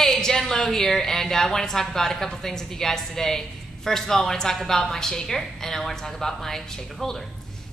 Hey, Jen Lowe here, and I want to talk about a couple things with you guys today. First of all, I want to talk about my shaker, and I want to talk about my shaker holder.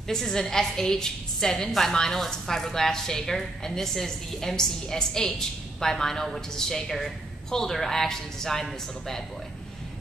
This is an SH7 by Meinl, it's a fiberglass shaker, and this is the MCSH by Meinl, which is a shaker holder. I actually designed this little bad boy.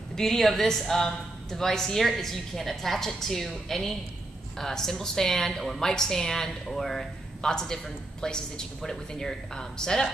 The beauty of this um, device here is you can attach it to any uh, cymbal stand or mic stand or lots of different places that you can put it within your um, setup.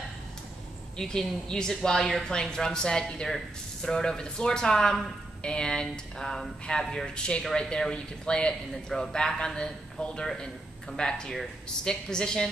You can use it while you're playing drum set, either throw it over the floor tom and um, have your shaker right there where you can play it and then throw it back on the holder and come back to your stick position.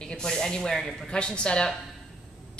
You can put it anywhere in your percussion setup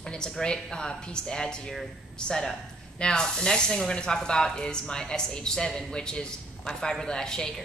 and it's a great uh, piece to add to your setup. Now, the next thing we're going to talk about is my SH7, which is my fiberglass shaker.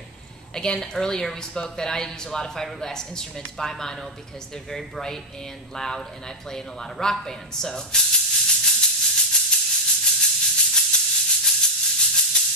Again, earlier we spoke that I use a lot of fiberglass instruments by Meinl because they're very bright and loud, and I play in a lot of rock bands. So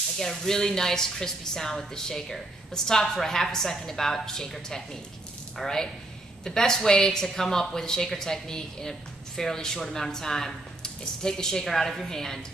I get a really nice crispy sound with this shaker. Let's talk for a half a second about shaker technique. All right, the best way to come up with a shaker technique in a fairly short amount of time is to take the shaker out of your hand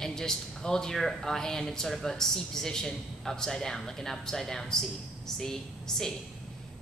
and just hold your uh, hand in sort of a C position upside down, like an upside down C, C, C.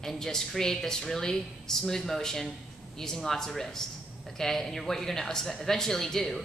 And just create this really smooth motion using lots of wrist, okay? And you're, what you're gonna eventually do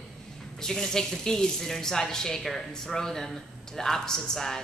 is you're gonna take the beads that are inside the shaker and throw them to the opposite side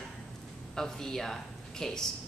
of the uh, case.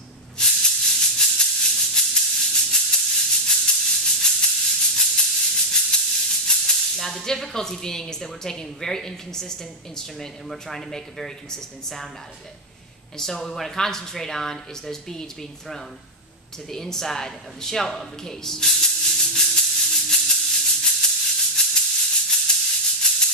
Now the difficulty being is that we're taking a very inconsistent instrument and we're trying to make a very consistent sound out of it. And so what we want to concentrate on is those beads being thrown to the inside of the shell of the case.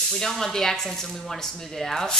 If we don't want the accents and we want to smooth it out,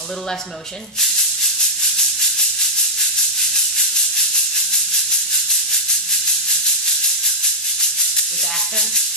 a little less motion. With accents.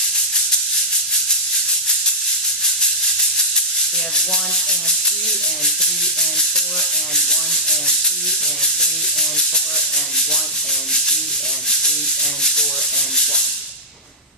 We have one and two and three and four and one and two and three and four and one and two and three and four and one.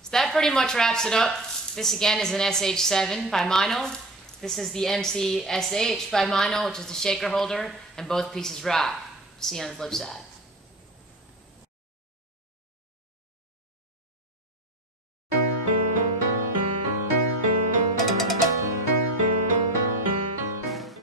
So that pretty much wraps it up. This again is an SH7 by Meinl. This is the MC SH by Meinl, which is the shaker holder, and both pieces rock. See you on the flip side.